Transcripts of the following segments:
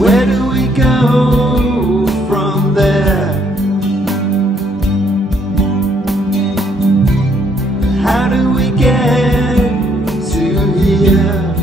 Where do we go from there? How do we get to here?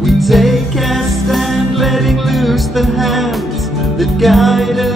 We take a stand, letting loose the hands that guide us.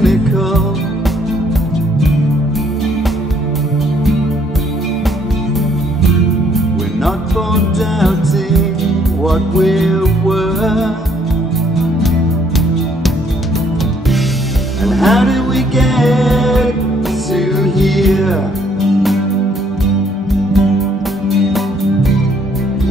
Cynical. We're not born doubting what we're worth. And how did we get to here?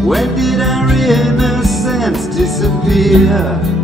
When did our innocence disappear?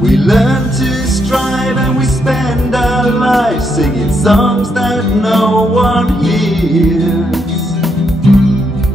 We learn to strive and we spend our lives singing songs that no one hears.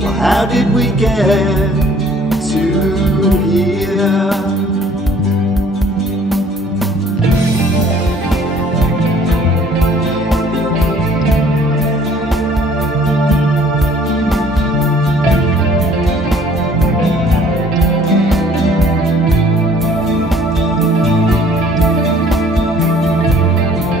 Well, how did we get to here?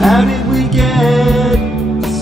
How did we get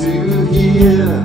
to here?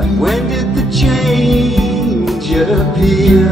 And when did the change appear?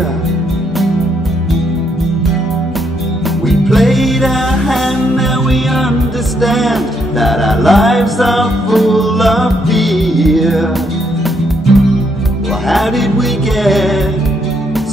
We played our hand, now we understand that our lives are full of fear. Well, how did we get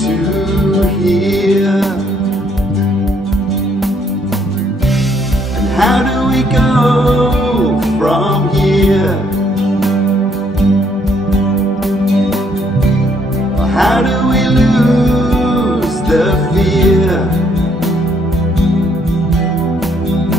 to here? We go from here? How do we lose the fear?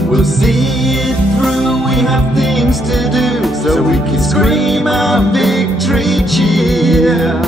We'll see it through, we have things to do, so we can scream our victory cheer.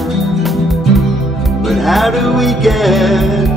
But how do we get